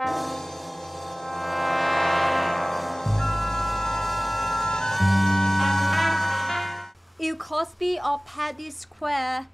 Ill Cosby of Paddy Square,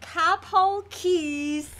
Carpal Keys.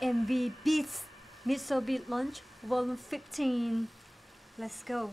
MV Beats Missile Beat Launch Volume 15. Let's go.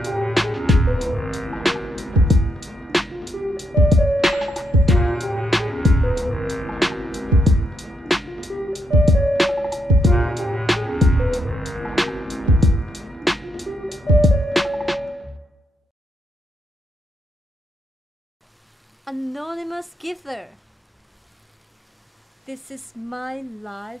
This is my life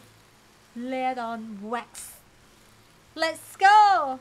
laid on wax. Let's go!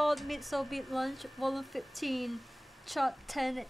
Road Beat Lunch Volume 15 Chart 10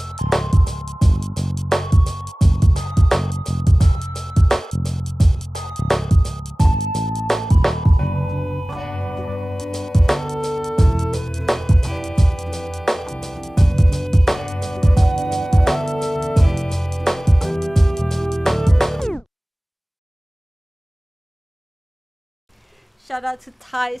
Shout out to Thai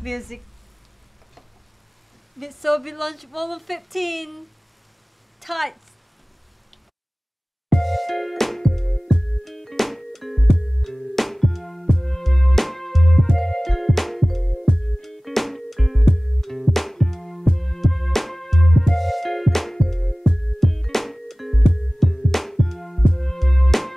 Music. Mitsubi Launch Volume 15. Tights.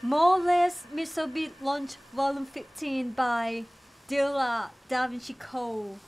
More or less Missile Beat Launch Volume 15 by Dilla Da Vinci Cole.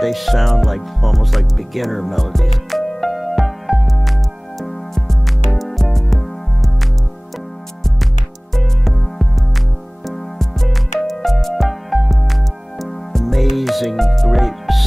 They sound like almost like beginner melodies.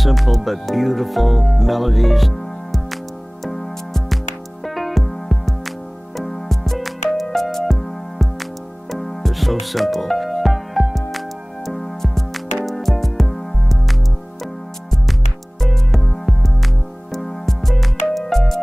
Simple but beautiful melodies. They're so simple.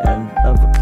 And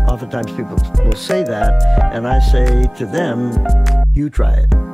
oftentimes people will say that, and I say to them, you try it.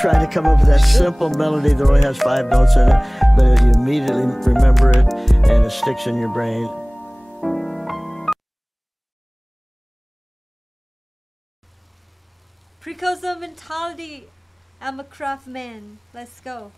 You try to come up with that simple melody that only has five notes in it, but you immediately remember it and it sticks in your brain. Precursor mentality. I'm a craftsman. Let's go.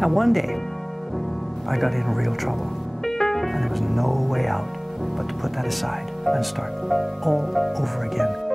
Now, one day, I got in real trouble, and there was no way out but to put that aside and start all over again.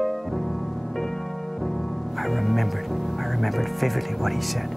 I remembered, I remembered vividly what he said.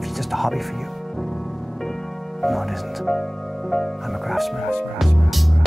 It's just a hobby for you. No, it isn't. I'm a craftsman. craftsman, craftsman, craftsman.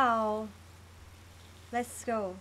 Down. Let's go.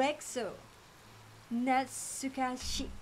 Vexo Natsukashii.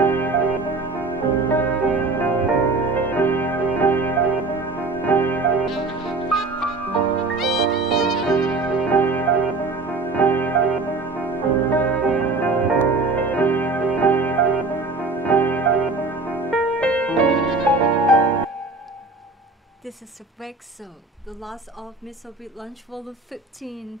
Last of miso with lunch volume 15.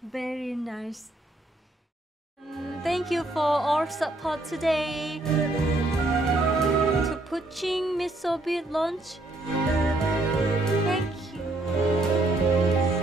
Very nice. Thank you for all support today. To Puching Missile Beat Launch. Thank you.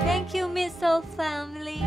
Thank you, Missile family.